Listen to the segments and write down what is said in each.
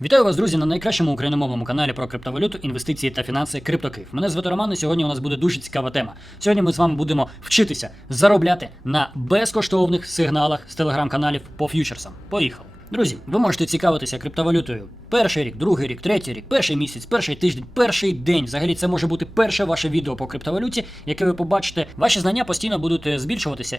Вітаю вас, друзі, на найкращому україномовному каналі про криптовалюту, інвестиції та фінанси Криптокив. Мене звати Роман, і сьогодні у нас буде дуже цікава тема. Сьогодні ми з вами будемо вчитися заробляти на безкоштовних сигналах з телеграм-каналів по ф'ючерсам. Поїхали. Друзі, ви можете цікавитися криптовалютою перший рік, другий рік, третій рік, перший місяць, перший тиждень, перший день. Взагалі, це може бути перше ваше відео по криптовалюті, яке ви побачите. Ваші знання постійно будуть е, збільшуватися,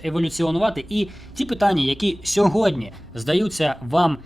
еволюціонувати. І ті питання, які сьогодні здаються вам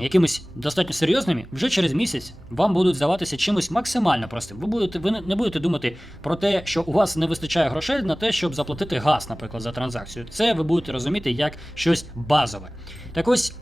якимись достатньо серйозними, вже через місяць вам будуть здаватися чимось максимально простим. Ви будете ви не будете думати про те, що у вас не вистачає грошей на те, щоб заплатити газ, наприклад, за транзакцію. Це ви будете розуміти як щось базове. Так ось.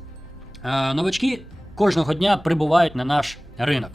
Е, Новачки кожного дня прибувають на наш ринок.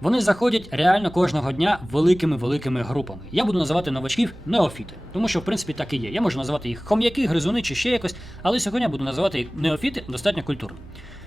Вони заходять реально кожного дня великими-великими групами. Я буду називати новачків неофіти, тому що в принципі так і є. Я можу назвати їх хом'яки, гризуни чи ще якось, але сьогодні я буду називати їх неофіти достатньо культурно.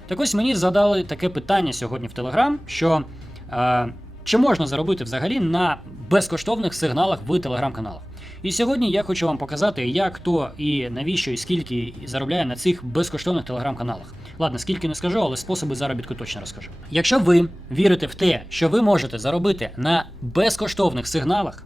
Так ось мені задали таке питання сьогодні в Телеграм, що е, чи можна заробити взагалі на безкоштовних сигналах в телеграм-каналах. І сьогодні я хочу вам показати, як хто і навіщо і скільки заробляє на цих безкоштовних телеграм-каналах. Ладно, скільки не скажу, але способи заробітку точно розкажу. Якщо ви вірите в те, що ви можете заробити на безкоштовних сигналах,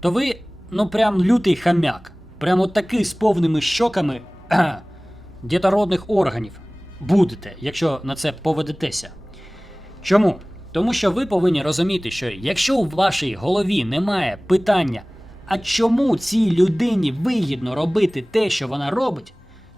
то ви ну прям лютий хам'як, прям от такий з повними щоками дітородних органів будете, якщо на це поведетеся. Чому? Тому що ви повинні розуміти, що якщо у вашій голові немає питання, а чому цій людині вигідно робити те, що вона робить,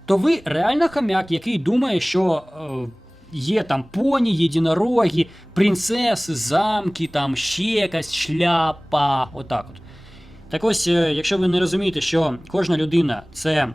то ви реально хам'як, який думає, що е, є там поні, єдинороги, принцеси, замки, там ще якась шляпа. Отак от. Так ось, е, якщо ви не розумієте, що кожна людина це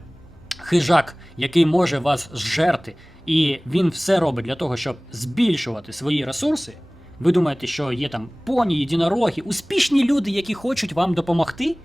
хижак, який може вас зжерти, і він все робить для того, щоб збільшувати свої ресурси. Ви думаєте, що є там поні, єдинороги, успішні люди, які хочуть вам допомогти?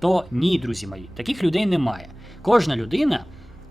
То ні, друзі мої, таких людей немає. Кожна людина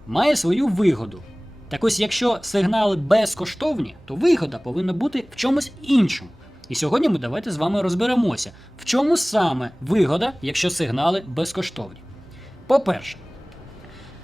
має свою вигоду. Так ось, якщо сигнали безкоштовні, то вигода повинна бути в чомусь іншому. І сьогодні ми давайте з вами розберемося, в чому саме вигода, якщо сигнали безкоштовні. По-перше,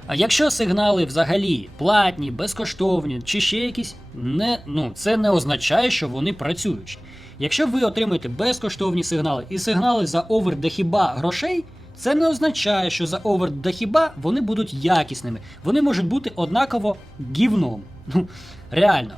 а якщо сигнали взагалі платні, безкоштовні чи ще якісь, не, ну, це не означає, що вони працюючі. Якщо ви отримаєте безкоштовні сигнали і сигнали за овер хіба грошей, це не означає, що за овер хіба вони будуть якісними. Вони можуть бути однаково гівном. Ну, реально.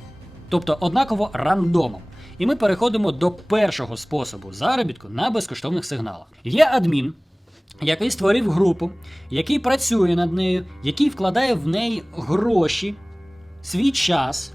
Тобто однаково рандомом. І ми переходимо до першого способу заробітку на безкоштовних сигналах. Є адмін, який створив групу, який працює над нею, який вкладає в неї гроші, свій час,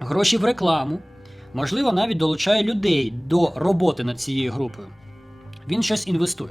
гроші в рекламу, можливо, навіть долучає людей до роботи над цією групою. Він щось інвестує.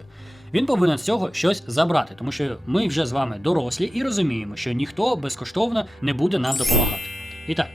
Він повинен з цього щось забрати, тому що ми вже з вами дорослі і розуміємо, що ніхто безкоштовно не буде нам допомагати. І так,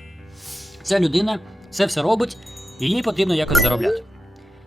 ця людина це все робить, і їй потрібно якось заробляти.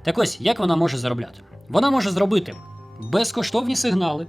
Так ось, як вона може заробляти? Вона може зробити безкоштовні сигнали,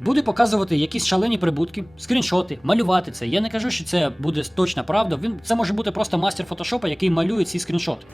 буде показувати якісь шалені прибутки, скріншоти, малювати це. Я не кажу, що це буде точна правда. Він це може бути просто мастер фотошопа, який малює ці скріншоти.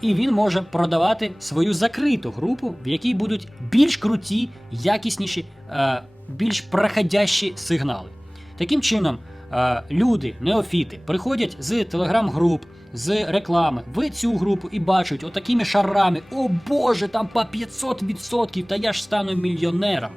І він може продавати свою закриту групу, в якій будуть більш круті, якісніші, е, більш проходящі сигнали. Таким чином, е, люди, неофіти, приходять з телеграм-груп, з реклами в цю групу і бачать отакими шарами: о Боже, там по 500%, та я ж стану мільйонером.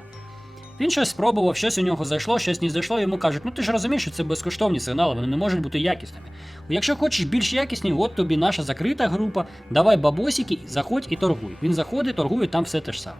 Він щось спробував, щось у нього зайшло, щось не зайшло, йому кажуть, ну ти ж розумієш, що це безкоштовні сигнали, вони не можуть бути якісними. Якщо хочеш більш якісні, от тобі наша закрита група, давай бабосики, заходь і торгуй. Він заходить, торгує, там все те ж саме.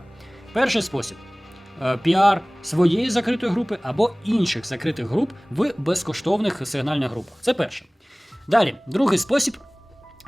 Перший спосіб. е, Піар своєї закритої групи або інших закритих груп в безкоштовних сигнальних групах. Це перше. Далі, другий спосіб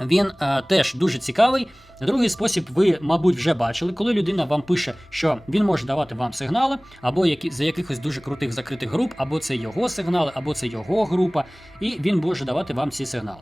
він е, теж дуже цікавий. Другий спосіб ви, мабуть, вже бачили, коли людина вам пише, що він може давати вам сигнали, або які, за якихось дуже крутих закритих груп, або це його сигнали, або це його група, і він може давати вам ці сигнали.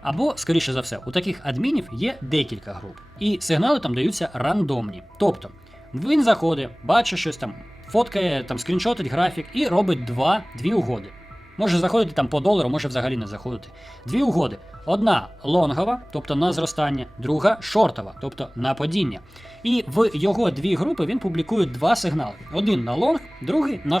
Або, скоріше за все, у таких адмінів є декілька груп, і сигнали там даються рандомні. Тобто він заходить, бачить щось там, фоткає, там скріншотить графік і робить два, дві угоди. Може заходити там по долару, може взагалі не заходити. Дві угоди. Одна лонгова, тобто на зростання, друга шортова, тобто на падіння. І в його дві групи він публікує два сигнали: один на лонг, другий на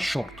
шорт.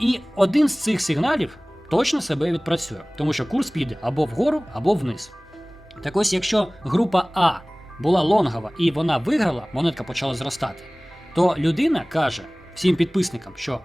І один з цих сигналів точно себе відпрацює, тому що курс піде або вгору, або вниз. Так ось, якщо група А була лонгова і вона виграла, монетка почала зростати, то людина каже всім підписникам, що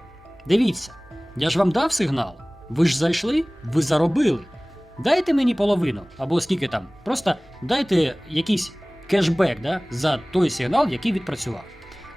дивіться, я ж вам дав сигнал, ви ж зайшли, ви заробили. Дайте мені половину, або скільки там, просто дайте якийсь кешбек да, за той сигнал, який відпрацював.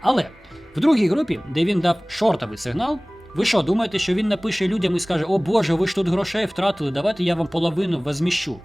Але в другій групі, де він дав шортовий сигнал, ви що, думаєте, що він напише людям і скаже: О Боже, ви ж тут грошей втратили, давайте я вам половину возміщу.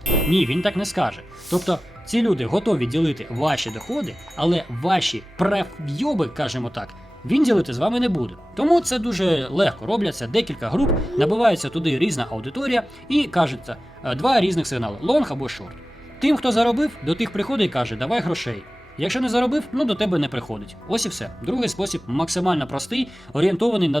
Ні, він так не скаже. Тобто ці люди готові ділити ваші доходи, але ваші правйоби, кажемо так, він ділити з вами не буде. Тому це дуже легко робляться декілька груп, набивається туди різна аудиторія і кажеться е, два різних сигнали лонг або шорт. Тим, хто заробив, до тих приходить і каже, давай грошей. Якщо не заробив, ну до тебе не приходить. Ось і все. Другий спосіб максимально простий, орієнтований на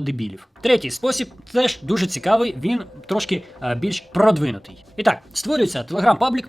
дебілів. Третій спосіб теж дуже цікавий, він трошки е, більш продвинутий. І так, створюється телеграм-паблік. Е,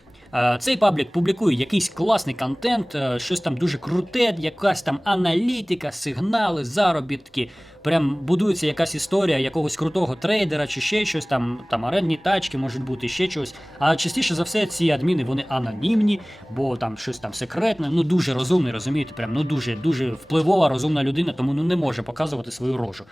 Цей паблік публікує якийсь класний контент, е, щось там дуже круте, якась там аналітика, сигнали, заробітки. Прям будується якась історія якогось крутого трейдера чи ще щось там, там орендні тачки можуть бути, ще щось. А частіше за все, ці адміни вони анонімні, бо там щось там секретне, ну дуже розумний, розумієте, прям ну дуже дуже впливова, розумна людина, тому ну не може показувати свою рожу.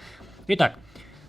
І так.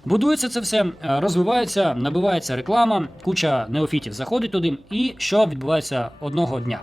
Будується це все, е, розвивається, набивається реклама, куча неофітів заходить туди, і що відбувається одного дня.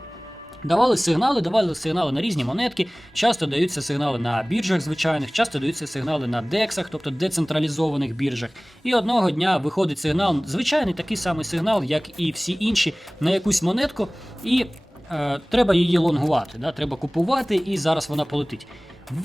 Давали сигнали, давали сигнали на різні монетки. Часто даються сигнали на біржах звичайних, часто даються сигнали на дексах, тобто децентралізованих біржах. І одного дня виходить сигнал, звичайний такий самий сигнал, як і всі інші, на якусь монетку, і е, треба її лонгувати. Да? Треба купувати, і зараз вона полетить.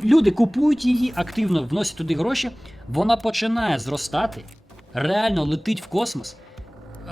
Люди купують її, активно вносять туди гроші, вона починає зростати, реально летить в космос.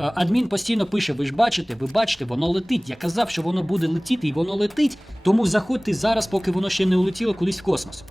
Е, Адмін постійно пише: ви ж бачите, ви бачите, воно летить. Я казав, що воно буде летіти, і воно летить. Тому заходьте зараз, поки воно ще не улетіло кудись в космос.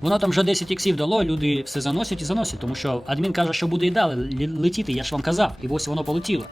Воно там вже 10 іксів дало, люди все заносять і заносять, тому що адмін каже, що буде і далі летіти, я ж вам казав, і ось воно полетіло.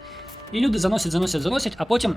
І люди заносять, заносять, заносять, а потім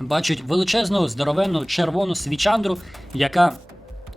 бачать величезну, здоровенну червону свічандру, яка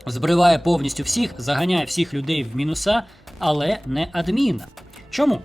збриває повністю всіх, заганяє всіх людей в мінуса, але не адміна. Чому?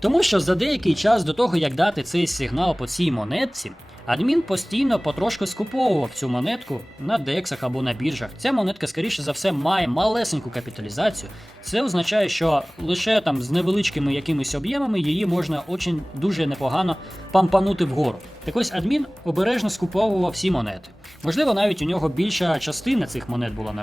Тому що за деякий час до того, як дати цей сигнал по цій монетці, адмін постійно потрошки скуповував цю монетку на дексах або на біржах. Ця монетка, скоріше за все, має малесеньку капіталізацію. Це означає, що лише там з невеличкими якимись об'ємами її можна очень дуже непогано пампанути вгору. Так ось адмін обережно скуповував всі монети. Можливо, навіть у нього більша частина цих монет була на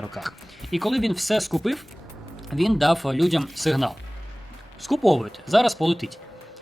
руках. І коли він все скупив, він дав людям сигнал скуповуйте, зараз полетить.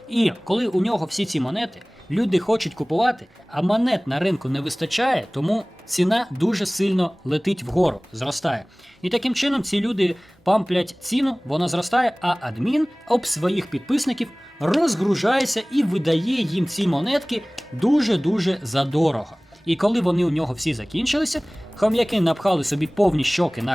І коли у нього всі ці монети, люди хочуть купувати, а монет на ринку не вистачає, тому ціна дуже сильно летить вгору, зростає. І таким чином ці люди памплять ціну, вона зростає, а адмін об своїх підписників розгружається і видає їм ці монетки дуже-дуже задорого. І коли вони у нього всі закінчилися, хом'яки напхали собі повні щоки на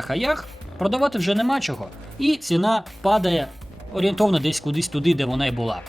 хаях, продавати вже нема чого. І ціна падає орієнтовно десь кудись туди, де вона й була.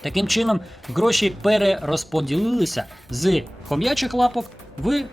Таким чином, гроші перерозподілилися з хом'ячих лапок в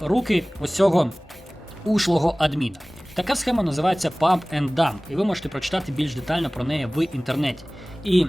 руки ось цього ушлого адміна. Така схема називається Pump and Dump, і ви можете прочитати більш детально про неї в інтернеті. І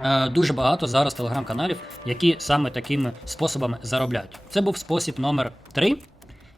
е, дуже багато зараз телеграм-каналів, які саме такими способами заробляють. Це був спосіб номер 3.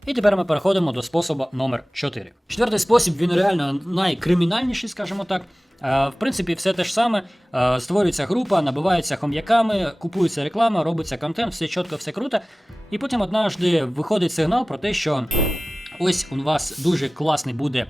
І тепер ми переходимо до способу номер 4. Четвертий спосіб він реально найкримінальніший, скажімо так. Е, В принципі, все те ж саме. Е, Створюється група, набивається хом'яками, купується реклама, робиться контент, все чітко, все круто. І потім однажды виходить сигнал про те, що ось у вас дуже класний буде.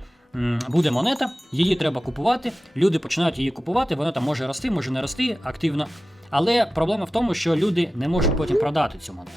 Буде монета, її треба купувати. Люди починають її купувати, вона там може рости, може не рости активно. Але проблема в тому, що люди не можуть потім продати цю монету.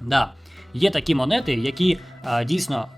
Да, є такі монети, які а, дійсно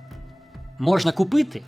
можна купити,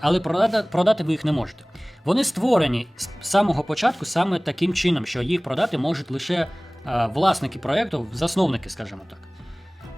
але продати, продати ви їх не можете. Вони створені з самого початку саме таким чином, що їх продати можуть лише а, власники проєкту, засновники, скажімо так.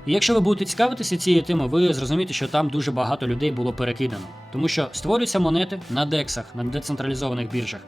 І якщо ви будете цікавитися цією темою, ви зрозумієте, що там дуже багато людей було перекидано. Тому що створюються монети на дексах, на децентралізованих біржах,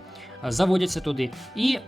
заводяться туди. І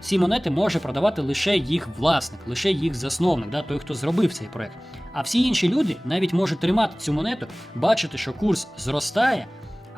ці монети може продавати лише їх власник, лише їх засновник, да, той, хто зробив цей проект. А всі інші люди навіть можуть тримати цю монету, бачити, що курс зростає,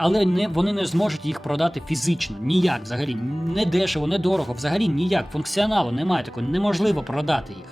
але не, вони не зможуть їх продати фізично. Ніяк взагалі. Не дешево, не дорого, взагалі ніяк. Функціоналу немає такого, неможливо продати їх.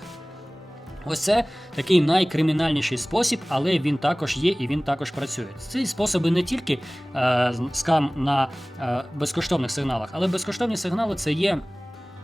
Ось це такий найкримінальніший спосіб, але він також є і він також працює. Ці способи не тільки е, скам на е, безкоштовних сигналах, але безкоштовні сигнали це є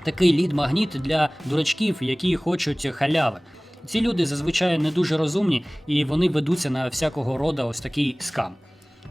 такий лід-магніт для дурачків, які хочуть халяви. Ці люди зазвичай не дуже розумні і вони ведуться на всякого роду ось такий скам.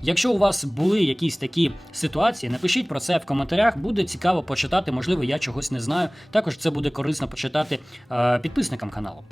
Якщо у вас були якісь такі ситуації, напишіть про це в коментарях. Буде цікаво почитати. Можливо, я чогось не знаю. Також це буде корисно почитати е, підписникам каналу.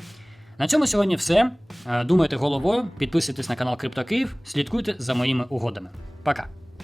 На цьому сьогодні все. Е, Думайте головою, підписуйтесь на канал Криптокиїв, слідкуйте за моїми угодами. Пока.